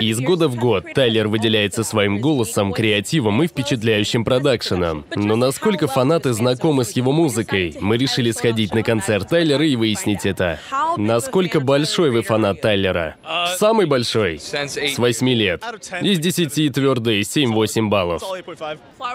Из года в год Тайлер выделяется своим голосом, креативом и впечатляющим продакшеном. Но насколько фанаты знакомы с его музыкой? Мы решили сходить на концерт Тайлера и выяснить это. Насколько большой вы фанат Тайлера? Самый большой? С 8 лет. Из 10 твердые 7-8 баллов.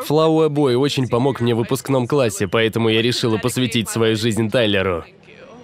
Boy очень помог мне в выпускном классе, поэтому я решила посвятить свою жизнь Тайлеру.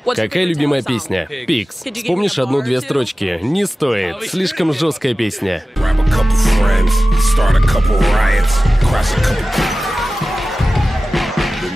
Какая любимая песня? Пикс. Вспомнишь одну-две строчки? Не стоит. Слишком жесткая песня.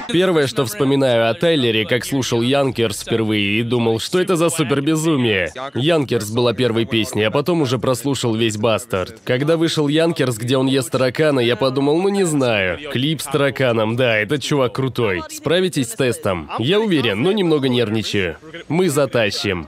Первое, что вспоминаю о Тайлере, как слушал Янкерс впервые и думал, что это за супер безумие. Янкерс была первой песней, а потом уже прослушал весь Бастард. Когда вышел Янкерс, где он ест таракана, я подумал, ну не знаю. Клип с тараканом, да, этот чувак крутой. Справитесь с тестом? Я уверен, но немного нервничаю. Мы затащим.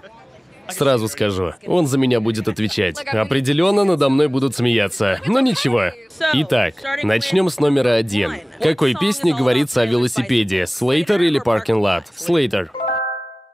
Сразу скажу, он за меня будет отвечать. Определенно надо мной будут смеяться. Но ничего. Итак, начнем с номера один. Какой песне говорится о велосипеде? Слейтер или Паркинг Лот? Слейтер.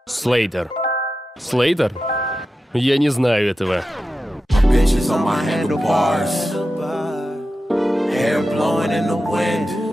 Слейтер. Слейтер? Я не знаю этого.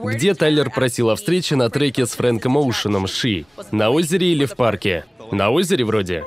Где Тайлер просил о встрече на треке с Фрэнком Оушеном «Ши»? На озере или в парке? На озере вроде.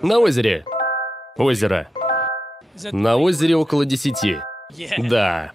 На озере. Озеро. На озере около десяти. Да.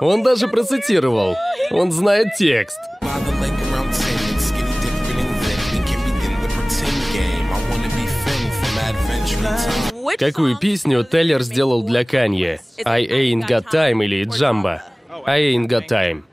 Он даже процитировал. Он знает текст. By the lake around 10, and skinny dipping in then. We can begin the pretend game. I wanna be Finn from Adventure Time. Какую песню Тейлор сделал для Канье? I ain't got time или Джамба? I ain't got time.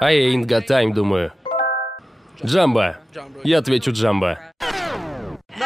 I ain't got time, думаю. Джамба. Я отвечу Джамба.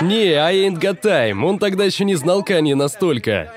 Не, I ain't got time. Он тогда еще не знал Канье настолько.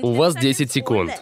У вас 10 секунд.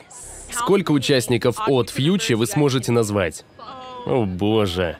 Сколько участников от Фьючи вы сможете назвать? О боже.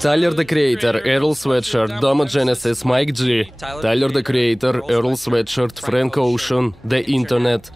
Тайлер the Creator, Эрл Sweatshirt, Дома Genesis, Майк Джи, Тайлер the Creator, Эрл Sweatshirt, Фрэнк Оушен, The Internet,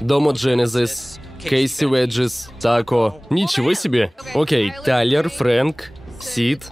Дома Genesis, Кейси Веджес, Тако. Ничего себе. Окей, Тайлер, Фрэнк, Сид,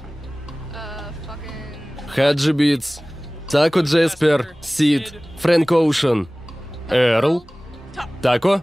Хаджи Битс, Тако Джеспер, Сид, Фрэнк Оушен, Эрл, Тако?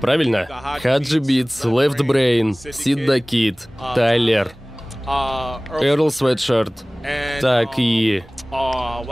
Правильно? Хаджи Битс, Лефт Брейн, Сид да Кид, Тайлер, Эрл Sweatshirt. Так и...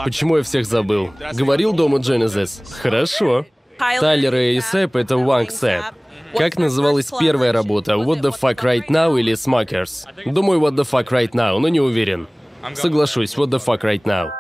Почему я всех забыл? Говорил дома Genesis. Хорошо. Тайлер и ASAP — это Wank Sap. Как называлась первая работа? What the fuck right now или Smuckers? Думаю, What the fuck right now, но не уверен. Соглашусь, What the fuck right now.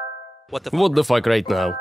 What the fuck right now.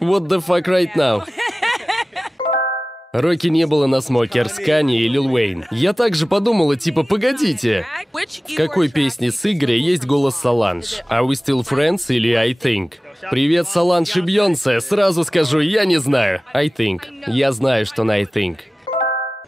What the fuck right now. Рокки не было на Smuckers, Кани и Лил Уэйн. Я также подумала, типа, погодите. В какой песне с Игоря есть голос Соланж? Are we still friends или I think? Привет, Соланж и Бьонсе. Сразу скажу, я не знаю. I think. Я знаю, что на I think.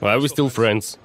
Are we still friends?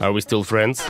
Are we still friends?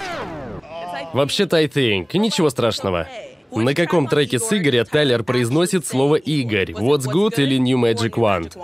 Вообще-то I think. Ничего страшного. На каком треке с Игоря Тайлер произносит слово «Игорь»? What's good или New Magic Wand?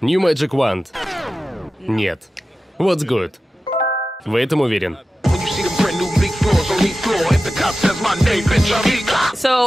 New Magic Wand. Нет. What's good? В этом уверен.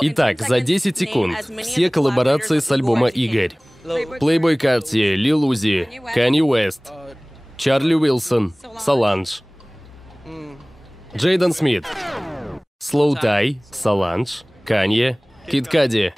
Итак, за 10 секунд все коллаборации с альбома «Игорь». Плейбой Карти, Лил Узи, Канни Уэст, Чарли Уилсон, Соланж, Джейден Смит, Слоу Тай, Соланж, Канье, Кид Кади,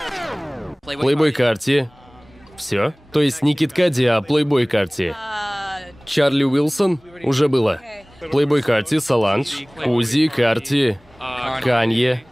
Плейбой Карти. Все? То есть не Кид Кади, а Плейбой Карти. Чарли Уилсон уже было. Плейбой Карти, Соланж, Узи, Карти, Канье.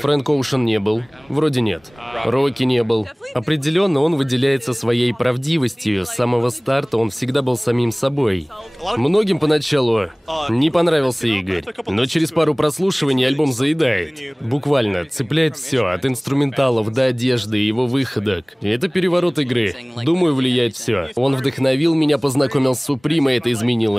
Фрэнк Оушен не был. Вроде нет. Рокки не был. Определенно он выделяется своей правдивостью. С самого старта он всегда был самим собой. Многим поначалу не понравился Игорь, но через пару прослушиваний альбом заедает. Буквально цепляет все, от инструменталов до одежды и его выходок. Это переворот игры. Думаю, влияет все. Он вдохновил меня, познакомил с Суприма, это изменило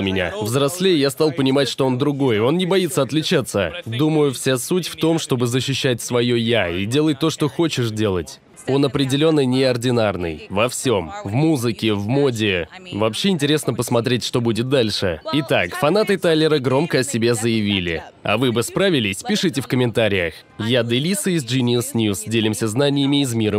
меня. Взрослее я стал понимать, что он другой, он не боится отличаться. Думаю, вся суть в том, чтобы защищать свое «я» и делать то, что хочешь делать. Он определенно неординарный. Во всем. В музыке, в моде. Вообще интересно посмотреть, что будет дальше. Итак, фанаты Тайлера громко о себе заявили. А вы бы справились? Пишите в комментариях. Я Делиса из Genius News. Делимся знаниями из мира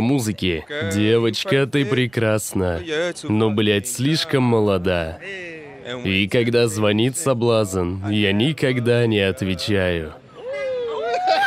музыки. Девочка, ты прекрасна. Но, блядь, слишком молода. И когда звонит соблазн, я никогда не отвечаю.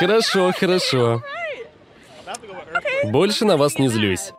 Хорошо, хорошо. Больше на вас не злюсь.